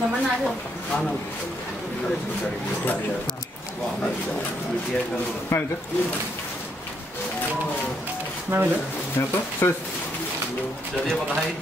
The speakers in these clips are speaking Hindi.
नमन आ जाओ मैम इधर इधर यहाँ पर सर चलिए बताइए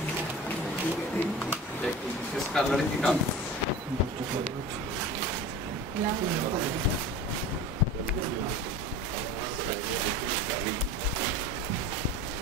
किसका लड़की का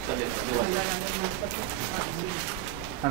चलिए चलिए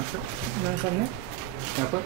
सर मैम सामने यहाँ पर।